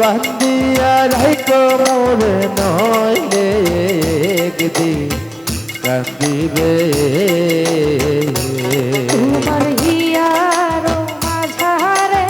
বান্দিয়া রাইকো মোরে নইলে একদিন কান্দিবে তোমার হিয়ারো মাঝারে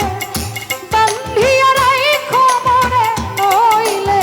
বান্ধিয়া রাখো মোরে নইলে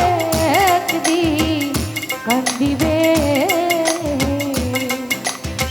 একদিন কান্দিবে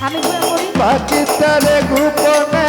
আমি গোপনে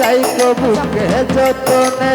রাইকো বুকে যতনে।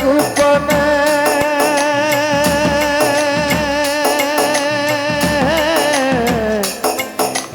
গোপনে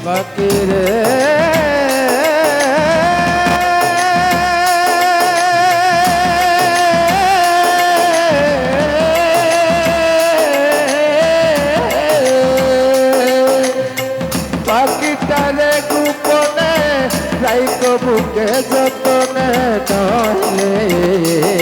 পাকিরে পাখিটারে গোপনে রাইকো বুকে যতনে একদিন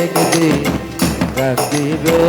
কাঁদিবে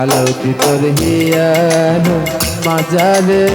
আলোটি তোর হিয়ার মাজারে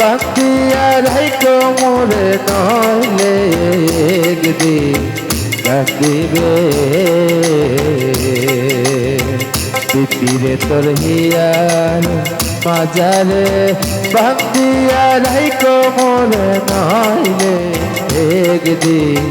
বান্দিয়া রাইকো মোরে নইলে একদিন কাঁদিবে পিপিরে তোর হিয়ার মাজারে বান্দিয়া রাইকো মোরে নইলে একদিন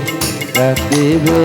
কাঁদিবে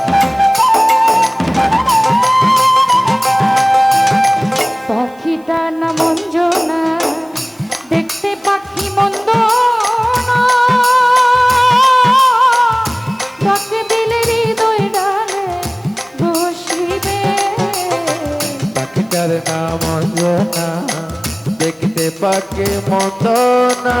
দেখতে মতো না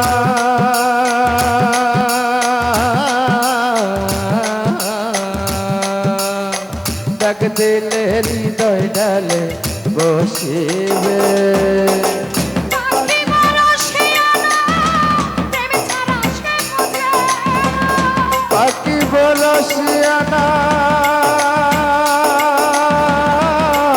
ডাক দিলে হৃদয় ডালে বসিবে।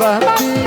বাঁধি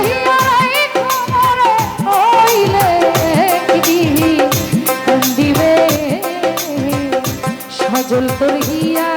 সজল তোর হিয়ার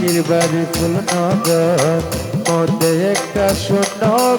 পাখির বাড়ি ফুল নগর মধ্যে একটা সোনগর।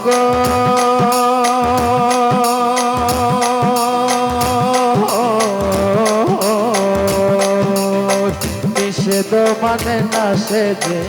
নিষেধ মানে না সে যে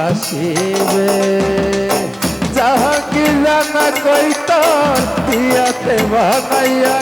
আসিবে জাহাঙ্গীর রানা কইত ইয়াতে বানাইয়া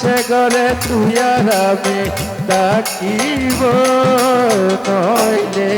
সে ঘরে তুই আর আমি ডাকিব। নইলে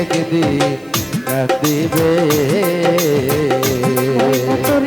একদিন কাঁদিবে। তোর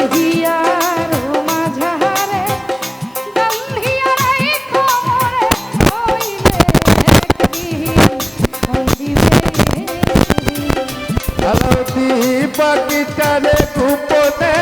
আলতি পাখিটারে কুপনে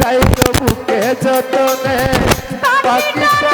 রাইত যতনে পাখিটা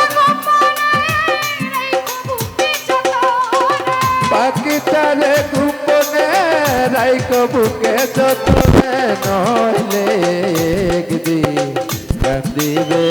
পাখিটারে কুপনে রাইক বুকে যতনে নইলে একদিন কান্দিবে।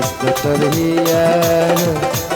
مستتر هي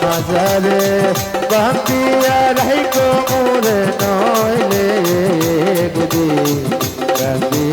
عزالي بهمتي يا رحيك أمور نوعي لي قدي قلبي